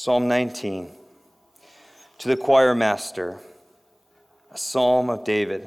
Psalm 19. To the choir master, a psalm of David.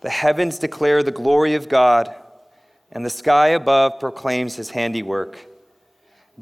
The heavens declare the glory of God, and the sky above proclaims his handiwork.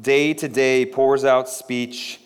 Day to day pours out speech,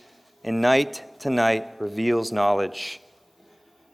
and night to night reveals knowledge.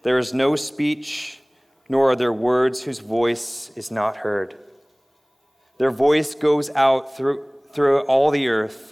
There is no speech, nor are there words whose voice is not heard. Their voice goes out through, through all the earth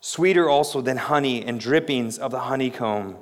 sweeter also than honey and drippings of the honeycomb.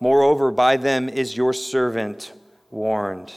Moreover, by them is your servant warned.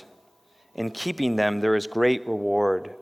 In keeping them, there is great reward.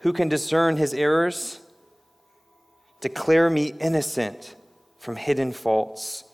Who can discern his errors? Declare me innocent from hidden faults.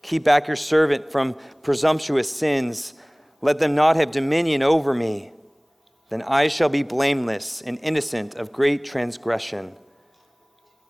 Keep back your servant from presumptuous sins. Let them not have dominion over me. Then I shall be blameless and innocent of great transgression.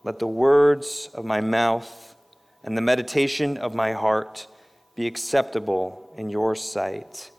Let the words of my mouth and the meditation of my heart be acceptable in your sight,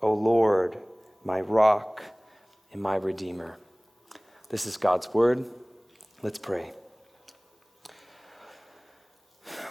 O Lord, my rock and my redeemer. This is God's word. Let's pray.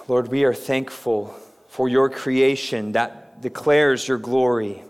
Lord, we are thankful for your creation that declares your glory.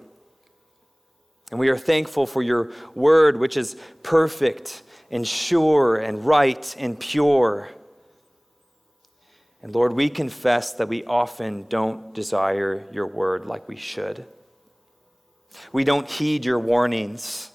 And we are thankful for your word, which is perfect and sure and right and pure. And Lord, we confess that we often don't desire your word like we should. We don't heed your warnings.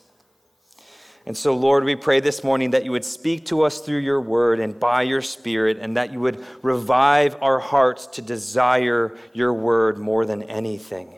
And so, Lord, we pray this morning that you would speak to us through your word and by your spirit, and that you would revive our hearts to desire your word more than anything.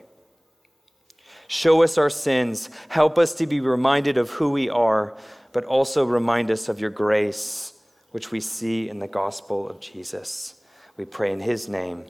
Show us our sins. Help us to be reminded of who we are but also remind us of your grace, which we see in the gospel of Jesus. We pray in his name.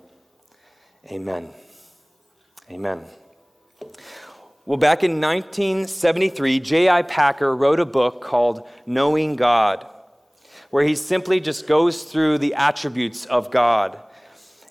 Amen. Amen. Well, back in 1973, J.I. Packer wrote a book called Knowing God, where he simply just goes through the attributes of God.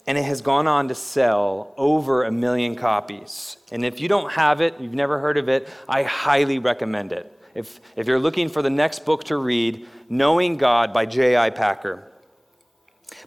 And it has gone on to sell over a million copies. And if you don't have it, you've never heard of it, I highly recommend it if, if you're looking for the next book to read, Knowing God by J.I. Packer.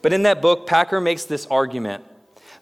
But in that book, Packer makes this argument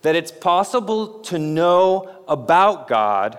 that it's possible to know about God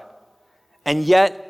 and yet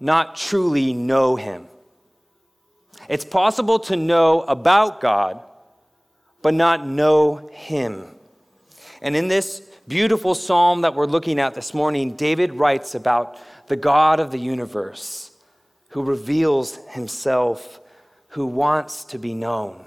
not truly know Him. It's possible to know about God, but not know Him. And in this beautiful psalm that we're looking at this morning, David writes about the God of the universe who reveals himself, who wants to be known.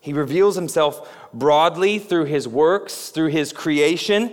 He reveals himself broadly through his works, through his creation,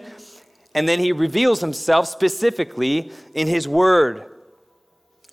and then he reveals himself specifically in his word.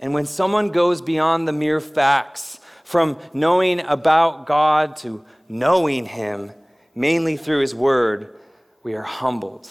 And when someone goes beyond the mere facts, from knowing about God to knowing him, mainly through his word, we are humbled.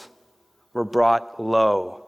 We're brought low.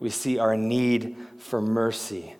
We see our need for mercy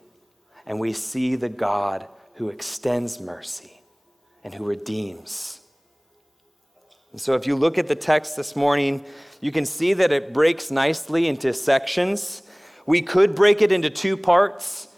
and we see the God who extends mercy and who redeems. And so, if you look at the text this morning, you can see that it breaks nicely into sections. We could break it into two parts.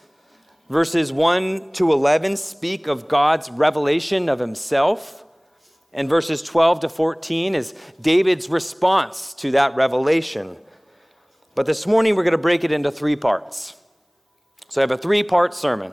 Verses 1 to 11 speak of God's revelation of himself, and verses 12 to 14 is David's response to that revelation. But this morning, we're going to break it into three parts. So I have a three part sermon.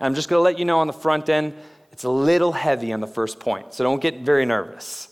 I'm just going to let you know on the front end, it's a little heavy on the first point, so don't get very nervous.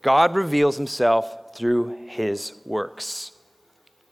God reveals himself through his works.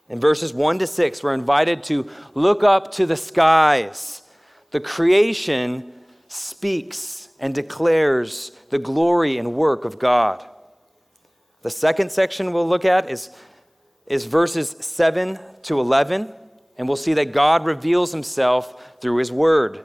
In verses 1 to 6, we're invited to look up to the skies. The creation speaks and declares the glory and work of God. The second section we'll look at is, is verses 7 to 11, and we'll see that God reveals himself through his word.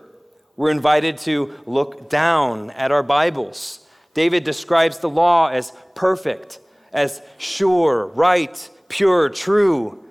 We're invited to look down at our Bibles. David describes the law as perfect, as sure, right, pure, true.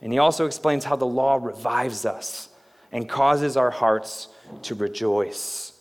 And he also explains how the law revives us and causes our hearts to rejoice.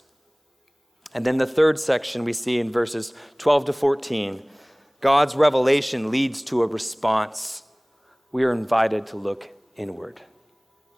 And then the third section we see in verses 12 to 14 God's revelation leads to a response. We are invited to look inward.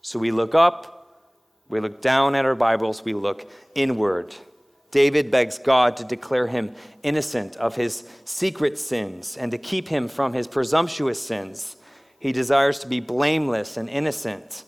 So we look up, we look down at our Bibles, we look inward. David begs God to declare him innocent of his secret sins and to keep him from his presumptuous sins. He desires to be blameless and innocent.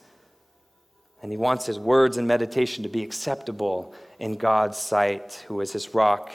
And he wants his words and meditation to be acceptable in God's sight, who is his rock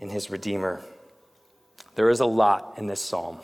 and his redeemer. There is a lot in this psalm.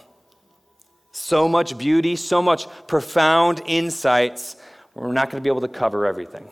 So much beauty, so much profound insights. We're not going to be able to cover everything.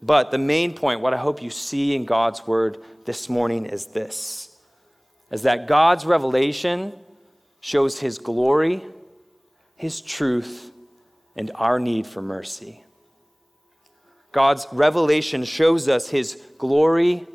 But the main point, what I hope you see in God's word this morning is this is that God's revelation shows his glory, his truth, and our need for mercy. God's revelation shows us his glory,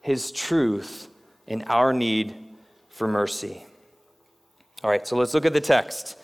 his truth, and our need for mercy. All right, so let's look at the text.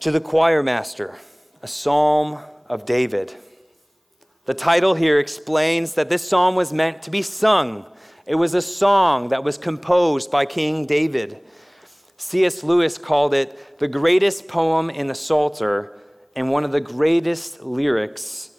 To the choir master, a psalm of David. The title here explains that this psalm was meant to be sung. It was a song that was composed by King David. C.S. Lewis called it the greatest poem in the Psalter and one of the greatest lyrics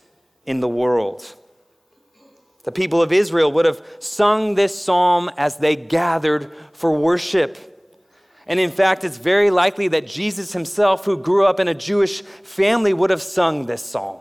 in the world. The people of Israel would have sung this psalm as they gathered for worship. And in fact, it's very likely that Jesus himself, who grew up in a Jewish family, would have sung this psalm.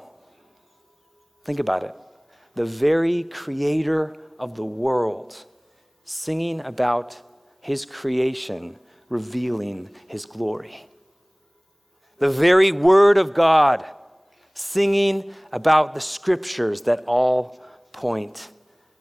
Think about it. The very creator of the world singing about his creation revealing his glory. The very word of God, singing about the scriptures that all point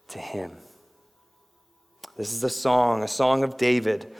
to him. This is a song, a song of David.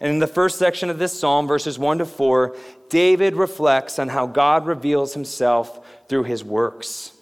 And in the first section of this psalm, verses 1 to 4, David reflects on how God reveals himself through his works.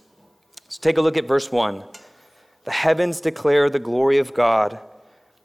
So take a look at verse 1. The heavens declare the glory of God,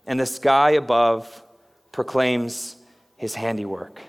and the sky above proclaims his handiwork.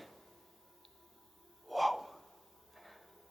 Whoa.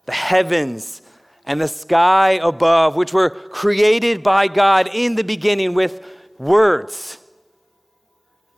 The heavens and the sky above, which were created by God in the beginning with words.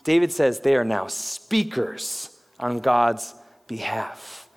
David says they are now speakers on God's behalf.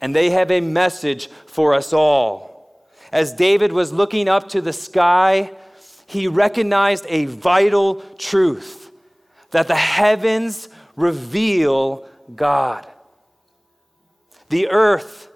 And they have a message for us all. As David was looking up to the sky, he recognized a vital truth that the heavens reveal God. The earth,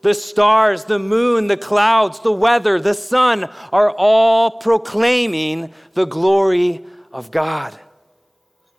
the stars, the moon, the clouds, the weather, the sun are all proclaiming the glory of God.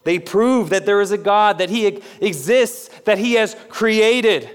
They prove that there is a God, that He exists, that He has created.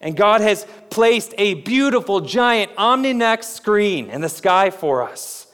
And God has placed a beautiful, giant Omnimax screen in the sky for us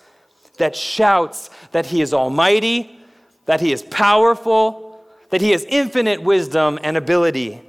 that shouts that He is almighty, that He is powerful, that he has infinite wisdom and ability.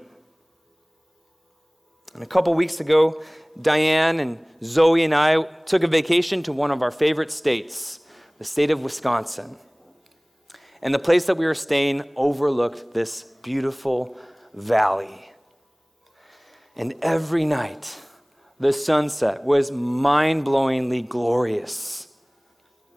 And a couple weeks ago, Diane and Zoe and I took a vacation to one of our favorite states, the state of Wisconsin. And the place that we were staying overlooked this beautiful valley. And every night, the sunset was mind blowingly glorious.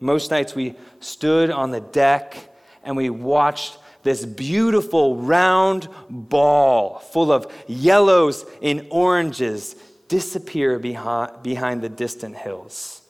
Most nights we stood on the deck and we watched this beautiful round ball full of yellows and oranges disappear behind, behind the distant hills.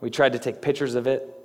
We tried to take pictures of it,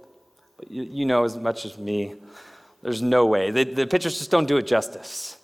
you, know as much as me, there's no way. The, the pictures just don't do it justice.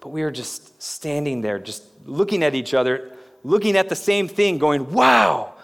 But we were just standing there, just looking at each other, looking at the same thing, going, wow,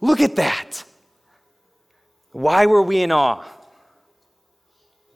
look at that. Why were we in awe?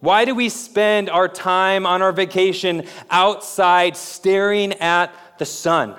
Why do we spend our time on our vacation outside staring at the sun?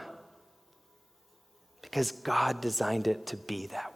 Because God designed it to be that.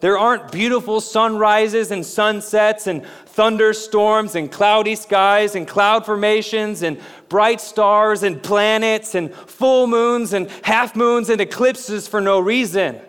There aren't beautiful sunrises and sunsets and thunderstorms and cloudy skies and cloud formations and bright stars and planets and full moons and half moons and eclipses for no reason.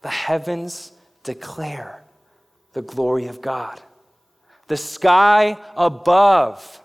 The heavens declare the glory of God. The sky above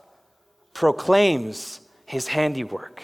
proclaims his handiwork.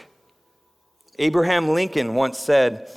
Abraham Lincoln once said,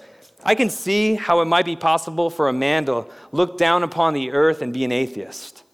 I can see how it might be possible for a man to look down upon the earth and be an atheist.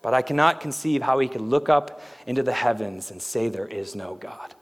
But I cannot conceive how he could look up into the heavens and say there is no God.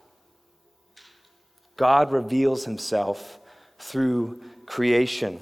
God reveals himself through creation.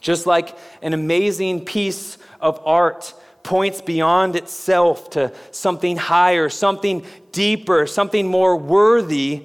Just like an amazing piece of art points beyond itself to something higher, something deeper, something more worthy,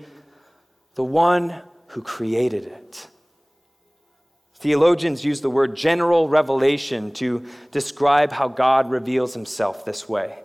the one who created it. Theologians use the word general revelation to describe how God reveals himself this way.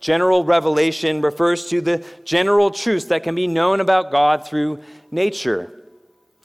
General revelation refers to the general truths that can be known about God through nature.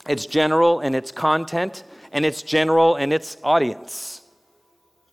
It's general in its content, and it's general in its audience.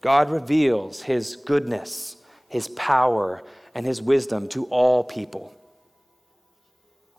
God reveals his goodness, his power, and his wisdom to all people.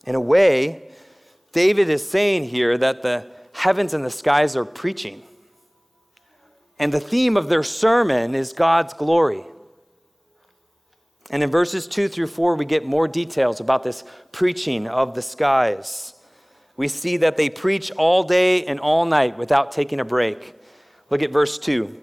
In a way, David is saying here that the heavens and the skies are preaching. And the theme of their sermon is God's glory. And in verses 2 through 4, we get more details about this preaching of the skies we see that they preach all day and all night without taking a break. Look at verse 2.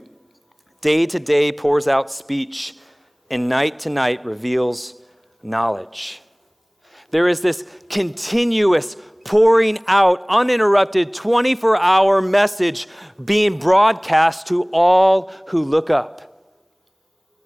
Day to day pours out speech, and night to night reveals knowledge. There is this continuous pouring out, uninterrupted 24 hour message being broadcast to all who look up.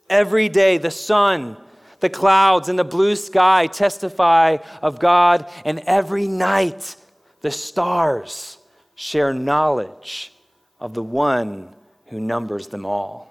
Every day, the sun, the clouds, and the blue sky testify of God, and every night, the stars share knowledge of the one who numbers them all.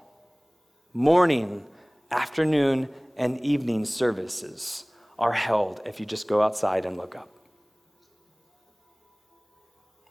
Morning, afternoon, and evening services are held if you just go outside and look up.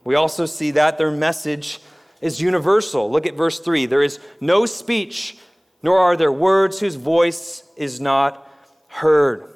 We also see that their message is universal. Look at verse 3. There is no speech, nor are there words whose voice is not heard.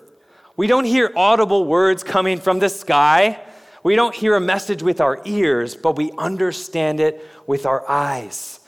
We don't hear audible words coming from the sky. We don't hear a message with our ears, but we understand it with our eyes.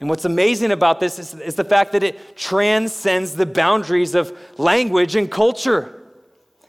And what's amazing about this is, is the fact that it transcends the boundaries of language and culture.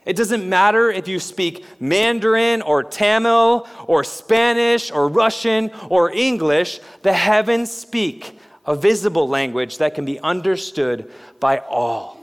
It doesn't matter if you speak Mandarin or Tamil or Spanish or Russian or English, the heavens speak a visible language that can be understood by all.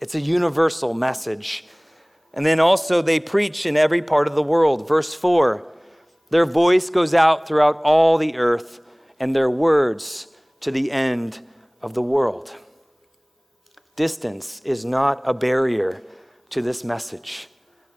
It's a universal message and then also, they preach in every part of the world. Verse 4 Their voice goes out throughout all the earth, and their words to the end of the world. Distance is not a barrier to this message.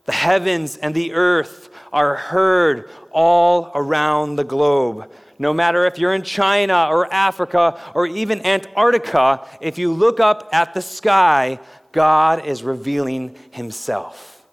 The heavens and the earth are heard all around the globe. No matter if you're in China or Africa or even Antarctica, if you look up at the sky, God is revealing himself.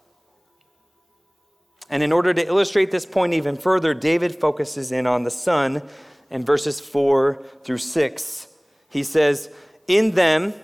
And in order to illustrate this point even further, David focuses in on the sun in verses 4 through 6. He says, In them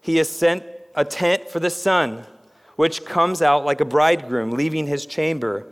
he has sent a tent for the sun, which comes out like a bridegroom leaving his chamber,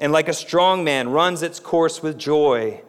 and like a strong man runs its course with joy.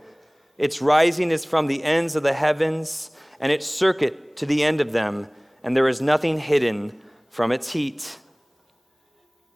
Its rising is from the ends of the heavens, and its circuit to the end of them and there is nothing hidden from its heat.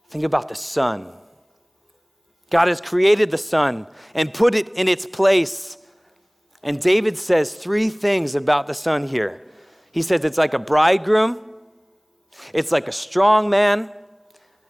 Think about the sun. God has created the sun and put it in its place. And David says three things about the sun here. He says it's like a bridegroom, it's like a strong man,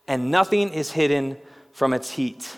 and nothing is hidden from its heat.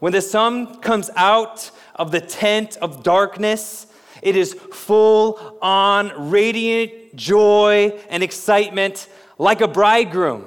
When the sun comes out of the tent of darkness, it is full on radiant joy and excitement like a bridegroom.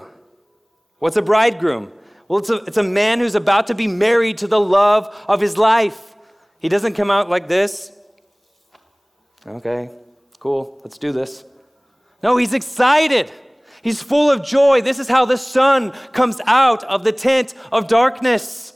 What's a bridegroom? Well, it's a, it's a man who's about to be married to the love of his life. He doesn't come out like this. Okay, cool, let's do this. No, he's excited. He's full of joy. This is how the sun comes out of the tent of darkness.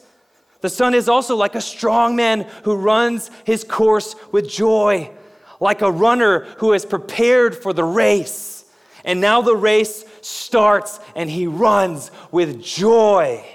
The sun is also like a strong man who runs his course with joy, like a runner who is prepared for the race. And now the race starts and he runs with joy.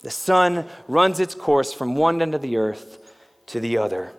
The sun runs its course from one end of the earth to the other.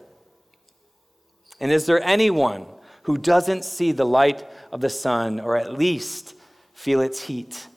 And is there anyone who doesn't see the light of the sun or at least feel its heat?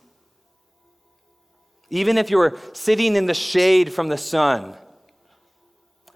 Even if you're sitting in the shade from the sun,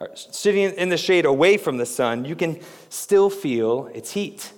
or sitting in the shade away from the sun, you can still feel its heat.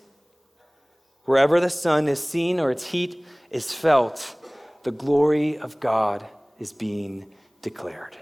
Wherever the sun is seen or its heat is felt, the glory of God is being declared.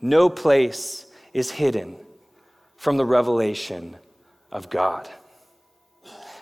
No place is hidden from the revelation of God.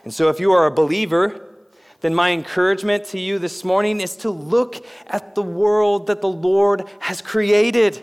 And so, if you are a believer, then my encouragement to you this morning is to look at the world that the Lord has created.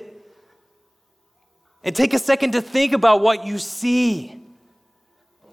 And take a second to think about what you see.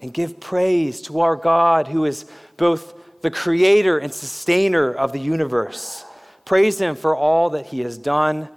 And give praise to our God, who is both the creator and sustainer of the universe. Praise Him for all that He has done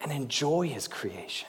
and enjoy His creation.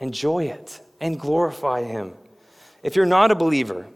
Enjoy it and glorify Him. If you're not a believer,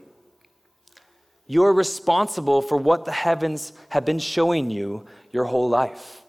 you're responsible for what the heavens have been showing you your whole life.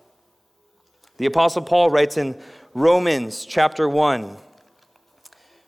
The Apostle Paul writes in Romans chapter 1,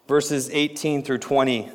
verses 18 through 20.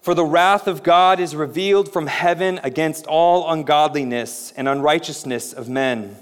For the wrath of God is revealed from heaven against all ungodliness and unrighteousness of men,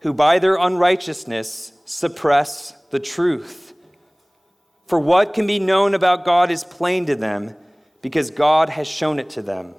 who by their unrighteousness suppress the truth. For what can be known about God is plain to them because God has shown it to them.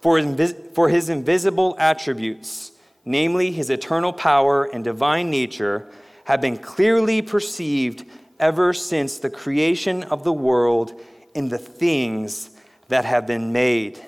For his, for his invisible attributes, namely his eternal power and divine nature, have been clearly perceived ever since the creation of the world in the things that have been made.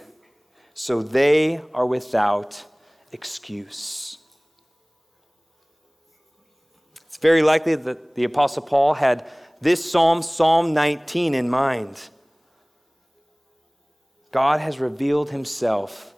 So they are without excuse. It's very likely that the Apostle Paul had this Psalm, Psalm 19, in mind. God has revealed himself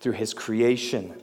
through his creation,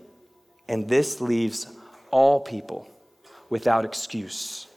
and this leaves all people without excuse.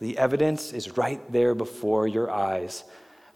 The evidence is right there before your eyes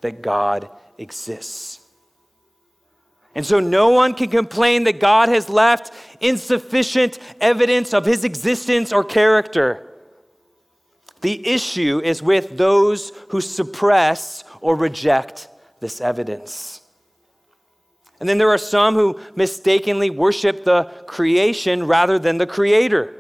that God exists. And so no one can complain that God has left insufficient evidence of his existence or character. The issue is with those who suppress or reject this evidence. And then there are some who mistakenly worship the creation rather than the creator.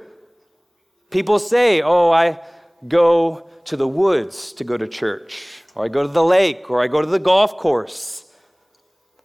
People say, Oh, I go to the woods to go to church, or I go to the lake, or I go to the golf course.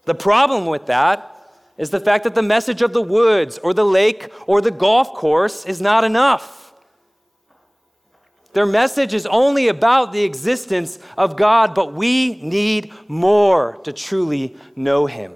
The problem with that is the fact that the message of the woods, or the lake, or the golf course is not enough. Their message is only about the existence of God, but we need more to truly know Him.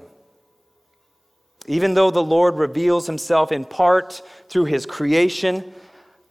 Even though the Lord reveals Himself in part through His creation,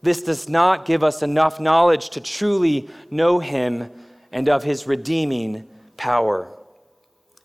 this does not give us enough knowledge to truly know Him and of His redeeming power.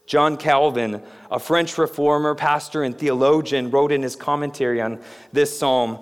John Calvin, a French reformer, pastor, and theologian, wrote in his commentary on this psalm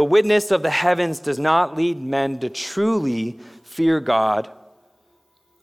the witness of the heavens does not lead men to truly fear God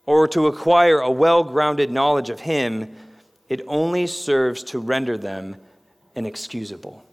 or to acquire a well grounded knowledge of Him, it only serves to render them inexcusable.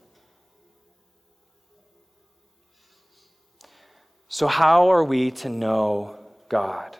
So, how are we to know God?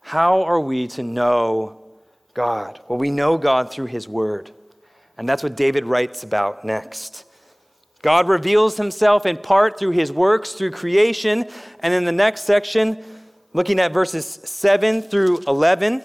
How are we to know God? Well, we know God through His Word. And that's what David writes about next. God reveals himself in part through his works, through creation. And in the next section, looking at verses 7 through 11,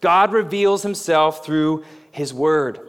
God reveals himself through his word.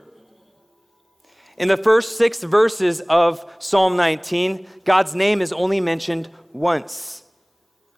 In the first six verses of Psalm 19, God's name is only mentioned once.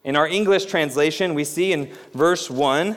In our English translation, we see in verse 1,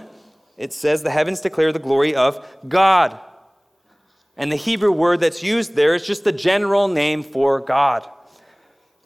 it says, The heavens declare the glory of God. And the Hebrew word that's used there is just the general name for God.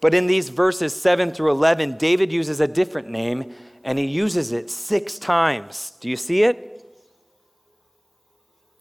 But in these verses 7 through 11, David uses a different name and he uses it six times. Do you see it?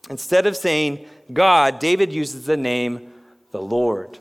Instead of saying God, David uses the name the Lord.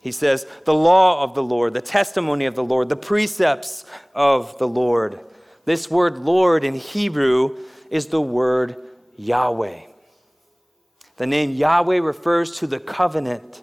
He says, the law of the Lord, the testimony of the Lord, the precepts of the Lord. This word Lord in Hebrew is the word Yahweh. The name Yahweh refers to the covenant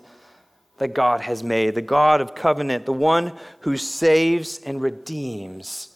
that God has made, the God of covenant, the one who saves and redeems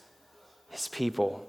his people.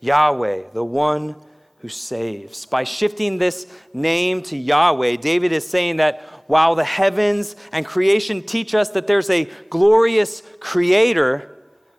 Yahweh, the one who saves. By shifting this name to Yahweh, David is saying that while the heavens and creation teach us that there's a glorious creator,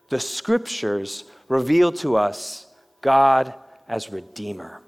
the scriptures reveal to us God as Redeemer.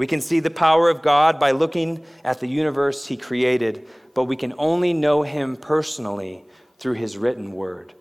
We can see the power of God by looking at the universe He created, but we can only know Him personally through His written word.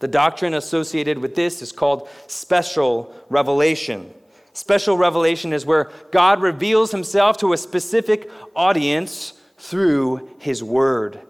The doctrine associated with this is called special revelation. Special revelation is where God reveals himself to a specific audience through his word.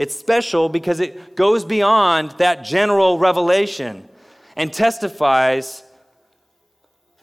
It's special because it goes beyond that general revelation and testifies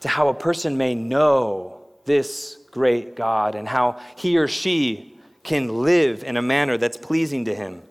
to how a person may know this great God and how he or she can live in a manner that's pleasing to him.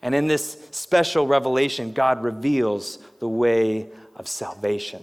And in this special revelation, God reveals the way of salvation.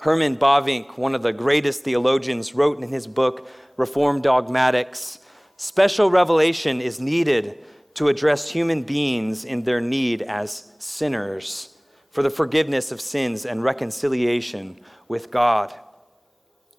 Herman Bavinck, one of the greatest theologians, wrote in his book, Reformed Dogmatics Special revelation is needed to address human beings in their need as sinners for the forgiveness of sins and reconciliation with God.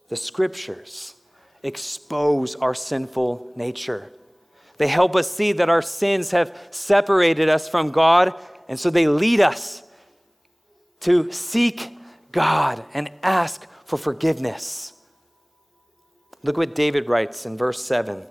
The scriptures expose our sinful nature. They help us see that our sins have separated us from God, and so they lead us to seek God and ask for forgiveness. Look what David writes in verse 7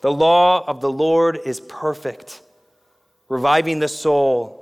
The law of the Lord is perfect, reviving the soul.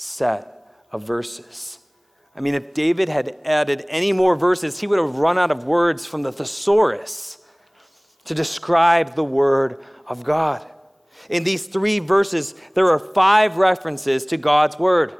set of verses. I mean, if David had added any more verses, he would have run out of words from the thesaurus to describe the Word of God. In these three verses, there are five references to God's Word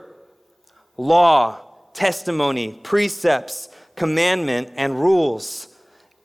law, testimony, precepts, commandment, and rules.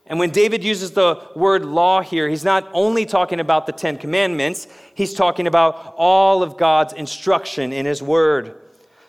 And when David uses the word law here, he's not only talking about the Ten Commandments, he's talking about all of God's instruction in his word.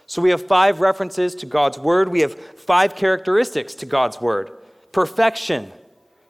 So we have five references to God's word. We have five characteristics to God's word perfection,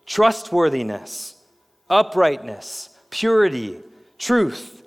trustworthiness, uprightness, purity, truth.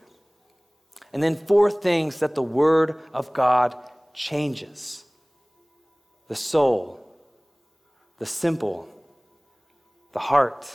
And then four things that the word of God changes the soul, the simple, the heart,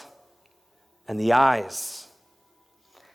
and the eyes.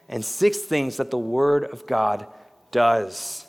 And six things that the Word of God does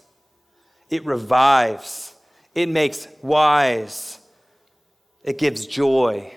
it revives, it makes wise, it gives joy,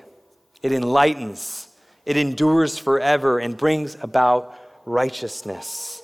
it enlightens, it endures forever, and brings about righteousness.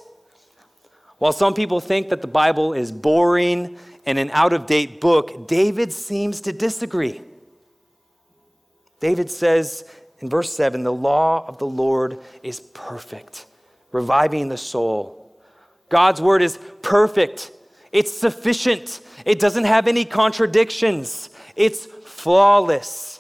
While some people think that the Bible is boring and an out of date book, David seems to disagree. David says in verse 7 the law of the Lord is perfect, reviving the soul. God's word is perfect, it's sufficient, it doesn't have any contradictions, it's flawless.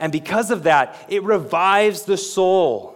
And because of that, it revives the soul.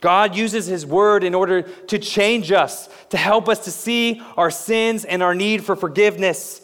God uses His Word in order to change us, to help us to see our sins and our need for forgiveness,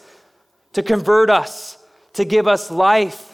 to convert us, to give us life.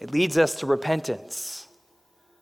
It leads us to repentance.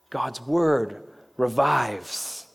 God's Word revives.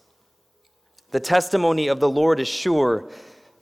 The testimony of the Lord is sure,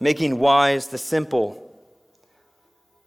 making wise the simple.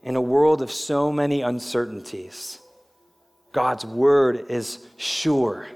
In a world of so many uncertainties, God's Word is sure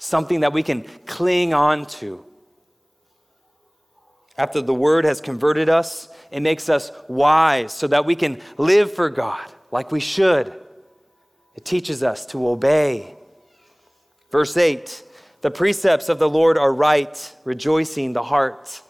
something that we can cling on to. After the word has converted us, it makes us wise so that we can live for God like we should. It teaches us to obey. Verse 8 The precepts of the Lord are right, rejoicing the heart.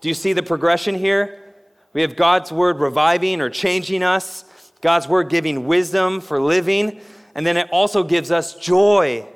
Do you see the progression here? We have God's word reviving or changing us, God's word giving wisdom for living, and then it also gives us joy.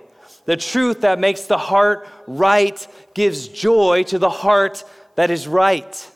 The truth that makes the heart right gives joy to the heart that is right.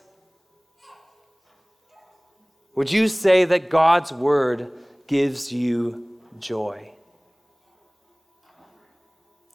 Would you say that God's word gives you joy?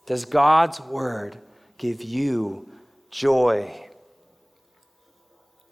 Does God's word give you joy?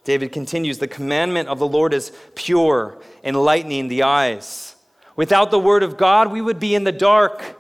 David continues The commandment of the Lord is pure, enlightening the eyes. Without the word of God, we would be in the dark.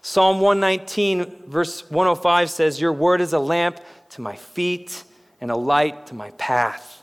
Psalm 119, verse 105 says, Your word is a lamp to my feet and a light to my path.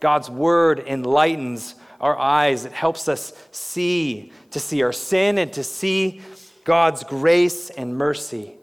God's word enlightens our eyes. It helps us see, to see our sin and to see God's grace and mercy.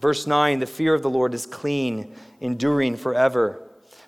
Verse 9 the fear of the Lord is clean, enduring forever.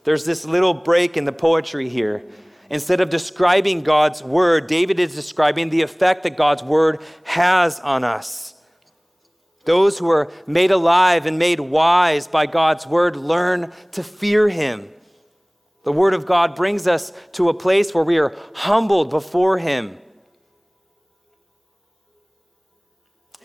There's this little break in the poetry here. Instead of describing God's word, David is describing the effect that God's word has on us. Those who are made alive and made wise by God's word learn to fear him. The word of God brings us to a place where we are humbled before him.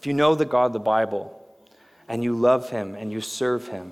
You know the God of the Bible and you love him and you serve him,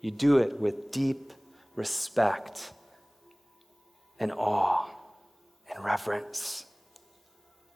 you do it with deep respect and awe and reverence.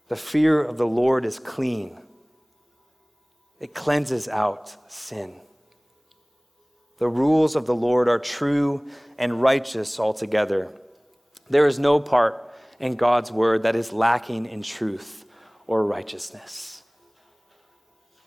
The fear of the Lord is clean, it cleanses out sin. The rules of the Lord are true and righteous altogether. There is no part in God's word that is lacking in truth or righteousness.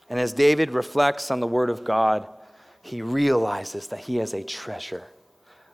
And as David reflects on the word of God, he realizes that he has a treasure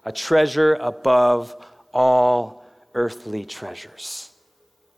a treasure above all earthly treasures.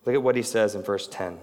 Look at what he says in verse 10.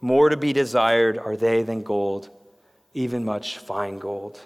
More to be desired are they than gold, even much fine gold.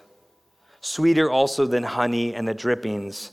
Sweeter also than honey and the drippings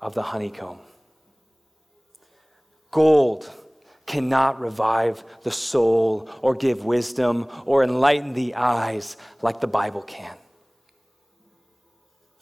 of the honeycomb. Gold cannot revive the soul or give wisdom or enlighten the eyes like the Bible can.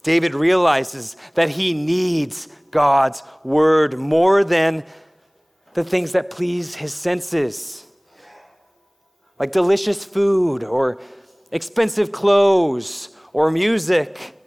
David realizes that he needs God's word more than the things that please his senses, like delicious food or expensive clothes or music.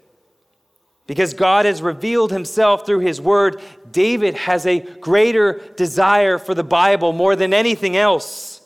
Because God has revealed himself through his word, David has a greater desire for the Bible more than anything else.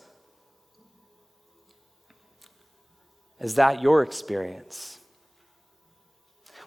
Is that your experience?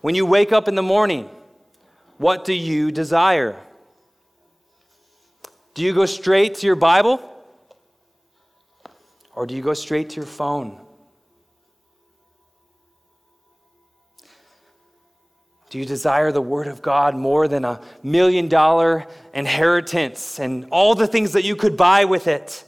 When you wake up in the morning, what do you desire? Do you go straight to your Bible? Or do you go straight to your phone? Do you desire the Word of God more than a million dollar inheritance and all the things that you could buy with it?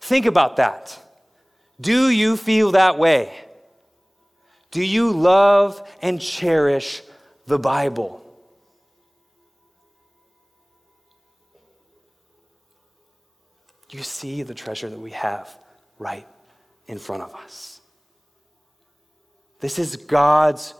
Think about that. Do you feel that way? Do you love and cherish the Bible? You see the treasure that we have right in front of us? This is God's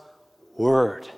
Word,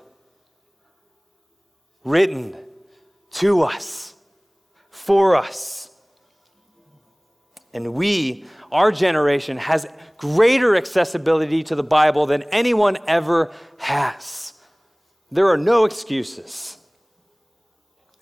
written to us, for us. And we, our generation, has greater accessibility to the Bible than anyone ever has. There are no excuses.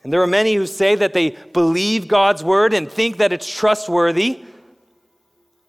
And there are many who say that they believe God's word and think that it's trustworthy,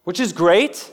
which is great.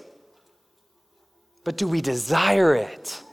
But do we desire it?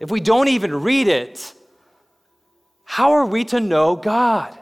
If we don't even read it, how are we to know God?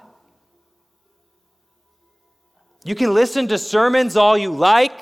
You can listen to sermons all you like.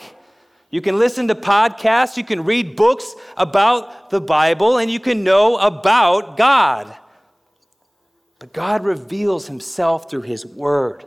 You can listen to podcasts. You can read books about the Bible, and you can know about God. But God reveals himself through his word.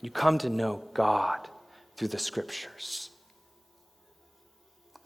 You come to know God through the scriptures.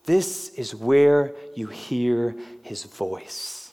This is where you hear his voice.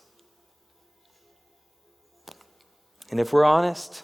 And if we're honest,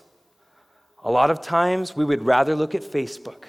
a lot of times we would rather look at Facebook.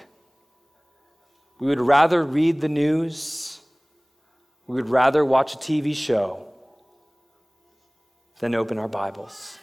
We would rather read the news. We would rather watch a TV show than open our Bibles.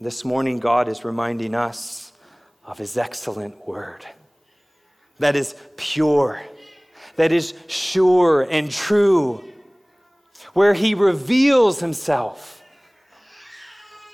This morning, God is reminding us of His excellent word that is pure, that is sure and true, where He reveals Himself,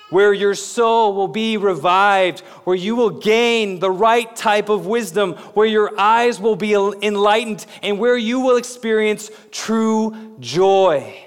where your soul will be revived, where you will gain the right type of wisdom, where your eyes will be enlightened, and where you will experience true joy.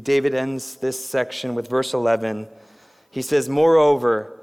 David ends this section with verse 11. He says, Moreover,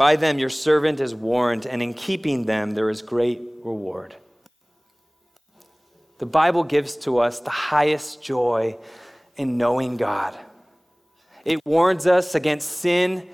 by them your servant is warned, and in keeping them there is great reward. The Bible gives to us the highest joy in knowing God. It warns us against sin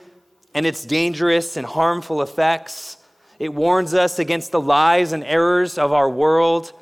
and its dangerous and harmful effects. It warns us against the lies and errors of our world.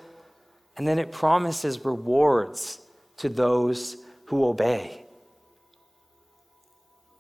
And then it promises rewards to those who obey.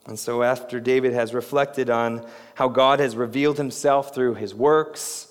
And so, after David has reflected on how God has revealed himself through his works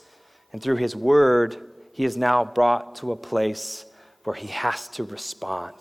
and through his word, he is now brought to a place where he has to respond.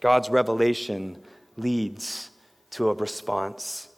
God's revelation leads to a response.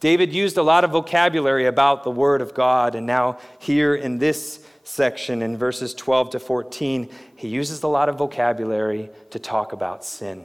David used a lot of vocabulary about the Word of God, and now, here in this section, in verses 12 to 14, he uses a lot of vocabulary to talk about sin.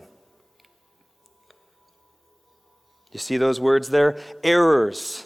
You see those words there? Errors,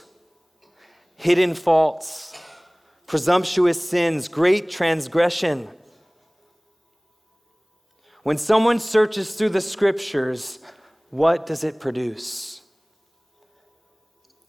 hidden faults, presumptuous sins, great transgression. When someone searches through the scriptures, what does it produce?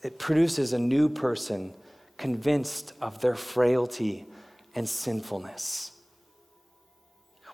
It produces a new person convinced of their frailty and sinfulness.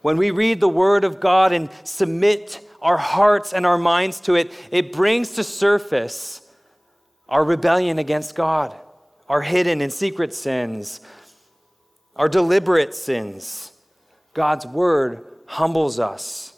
When we read the Word of God and submit our hearts and our minds to it, it brings to surface our rebellion against God, our hidden and secret sins, our deliberate sins. God's Word humbles us.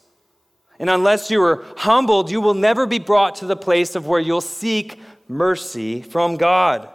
And unless you are humbled, you will never be brought to the place of where you'll seek mercy from God,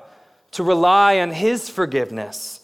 to rely on His forgiveness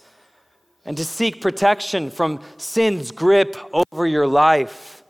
and to seek protection from sin's grip over your life.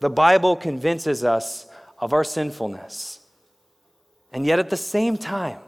The Bible convinces us of our sinfulness. And yet, at the same time,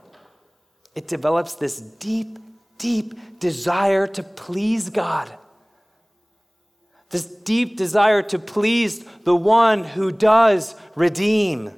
it develops this deep, deep desire to please God. This deep desire to please the one who does redeem.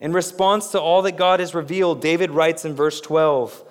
In response to all that God has revealed, David writes in verse 12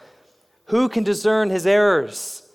who can discern his errors?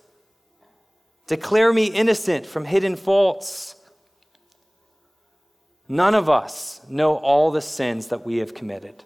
Declare me innocent from hidden faults. None of us know all the sins that we have committed.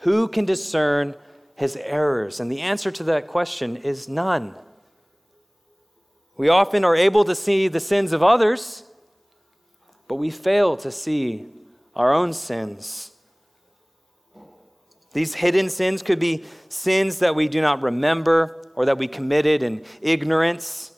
Who can discern his errors? And the answer to that question is none. We often are able to see the sins of others, but we fail to see our own sins. These hidden sins could be sins that we do not remember or that we committed in ignorance.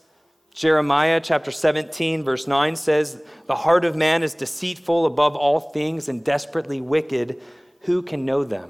Jeremiah chapter 17, verse 9 says, The heart of man is deceitful above all things and desperately wicked. Who can know them?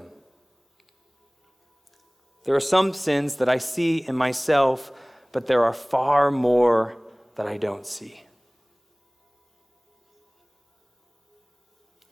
There are some sins that I see in myself, but there are far more that I don't see.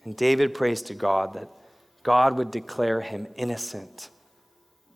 And David prays to God that God would declare him innocent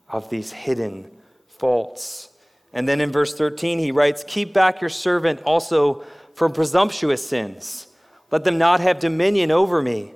of these hidden faults. And then in verse 13, he writes, Keep back your servant also from presumptuous sins. Let them not have dominion over me.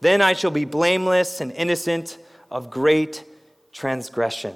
Then I shall be blameless and innocent of great transgression.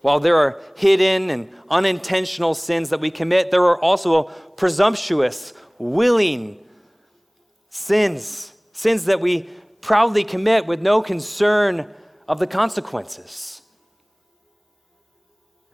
While there are hidden and unintentional sins that we commit, there are also presumptuous, willing sins, sins that we proudly commit with no concern of the consequences.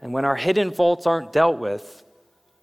And when our hidden faults aren't dealt with,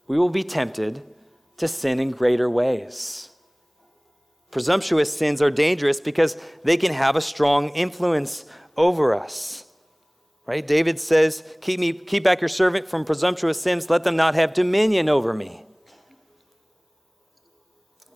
we will be tempted to sin in greater ways. Presumptuous sins are dangerous because they can have a strong influence over us. Right? David says, keep, me, keep back your servant from presumptuous sins, let them not have dominion over me.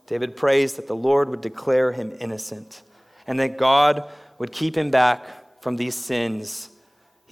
David prays that the Lord would declare him innocent and that God would keep him back from these sins.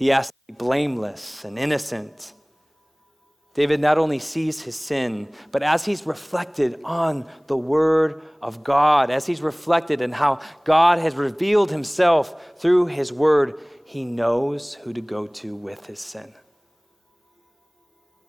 He asks to be blameless and innocent. David not only sees his sin, but as he's reflected on the Word of God, as he's reflected in how God has revealed himself through his Word, he knows who to go to with his sin.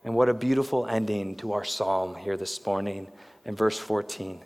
And what a beautiful ending to our psalm here this morning in verse 14.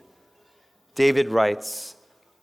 David writes,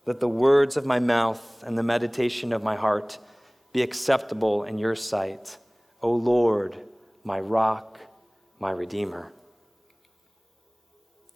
Let the words of my mouth and the meditation of my heart be acceptable in your sight, O Lord, my rock, my redeemer.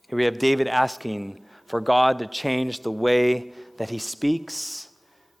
Here we have David asking for God to change the way that he speaks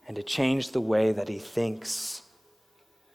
and to change the way that he thinks.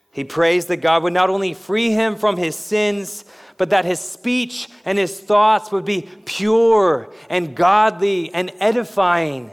He prays that God would not only free him from his sins, but that his speech and his thoughts would be pure and godly and edifying.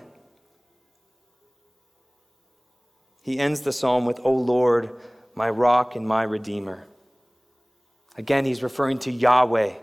He ends the psalm with, O Lord, my rock and my redeemer. Again, he's referring to Yahweh,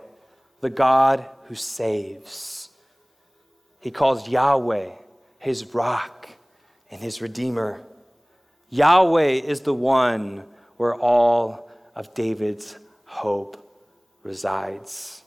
the God who saves. He calls Yahweh his rock and his redeemer. Yahweh is the one where all of David's hope resides.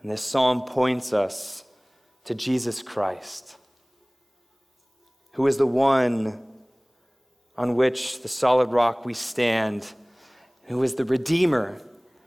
And this psalm points us to Jesus Christ, who is the one on which the solid rock we stand, who is the Redeemer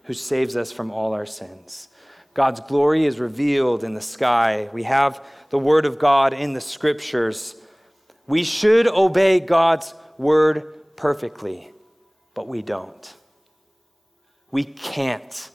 who saves us from all our sins. God's glory is revealed in the sky. We have the Word of God in the Scriptures. We should obey God's Word perfectly, but we don't. We can't.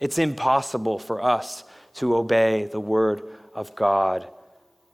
It's impossible for us to obey the word of God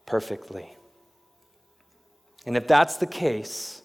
perfectly. And if that's the case,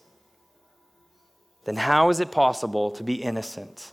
then how is it possible to be innocent?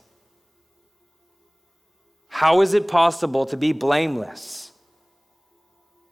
How is it possible to be blameless?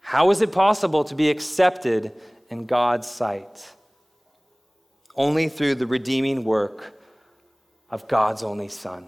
How is it possible to be accepted in God's sight? Only through the redeeming work of God's only Son.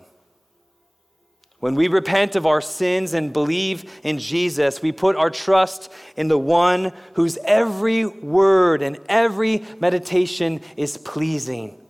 When we repent of our sins and believe in Jesus, we put our trust in the one whose every word and every meditation is pleasing.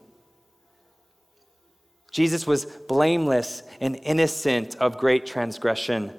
Jesus was blameless and innocent of great transgression.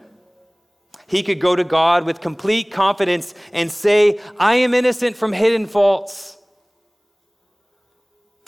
He could go to God with complete confidence and say, I am innocent from hidden faults.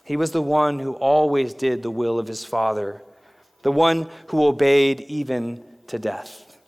He was the one who always did the will of his Father, the one who obeyed even to death.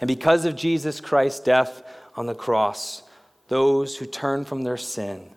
And because of Jesus Christ's death on the cross, those who turn from their sin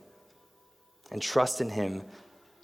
and trust in him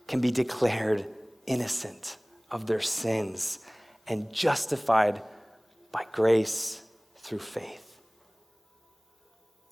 can be declared innocent of their sins and justified by grace through faith.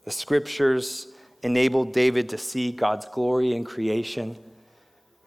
The scriptures enabled David to see God's glory in creation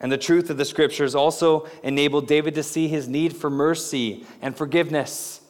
and the truth of the scriptures also enabled David to see his need for mercy and forgiveness.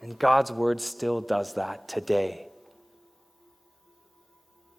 And God's word still does that today.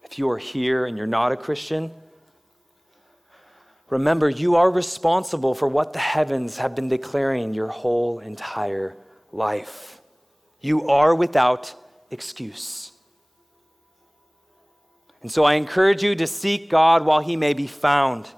If you are here and you're not a Christian, remember you are responsible for what the heavens have been declaring your whole entire life. You are without excuse. And so I encourage you to seek God while he may be found.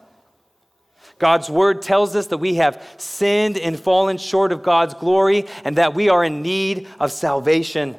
God's word tells us that we have sinned and fallen short of God's glory and that we are in need of salvation.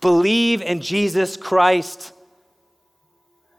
Believe in Jesus Christ,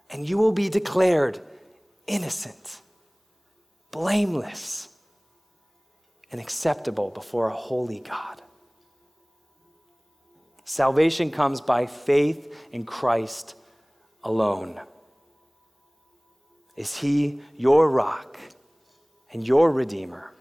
and you will be declared innocent, blameless, and acceptable before a holy God. Salvation comes by faith in Christ alone? Is he your rock and your redeemer?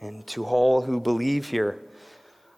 And to all who believe here,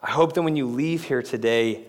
I hope that when you leave here today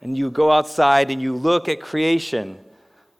and you go outside and you look at creation,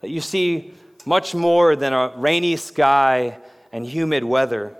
that you see much more than a rainy sky and humid weather,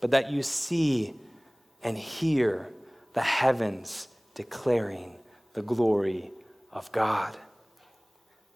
but that you see and hear the heavens declaring the glory of God.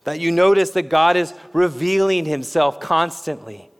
That you notice that God is revealing himself constantly.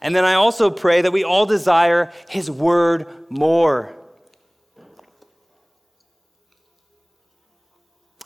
And then I also pray that we all desire his word more.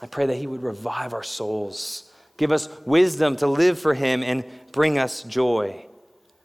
I pray that he would revive our souls, give us wisdom to live for him, and bring us joy.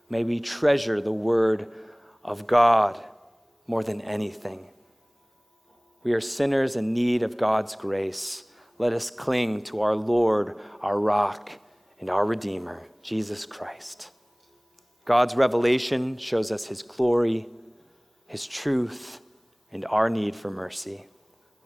May we treasure the word of God more than anything. We are sinners in need of God's grace. Let us cling to our Lord, our rock, and our Redeemer, Jesus Christ. God's revelation shows us his glory, his truth, and our need for mercy.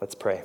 Let's pray.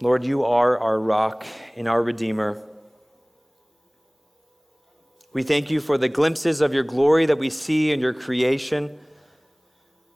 Lord, you are our rock and our Redeemer. We thank you for the glimpses of your glory that we see in your creation.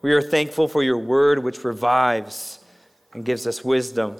We are thankful for your word, which revives and gives us wisdom.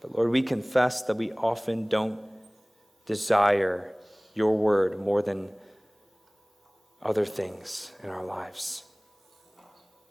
But Lord, we confess that we often don't desire your word more than other things in our lives.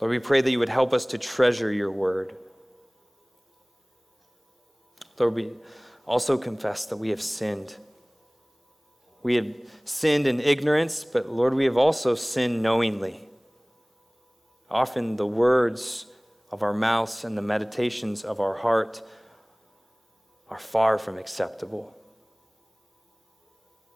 Lord, we pray that you would help us to treasure your word. Lord, we also confess that we have sinned. We have sinned in ignorance, but Lord, we have also sinned knowingly. Often the words of our mouths and the meditations of our heart are far from acceptable.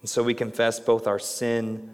And so we confess both our sin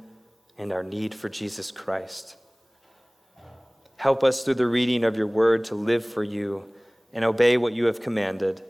and our need for Jesus Christ. Help us through the reading of your word to live for you and obey what you have commanded.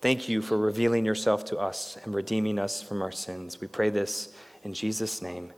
Thank you for revealing yourself to us and redeeming us from our sins. We pray this in Jesus' name.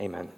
Amen.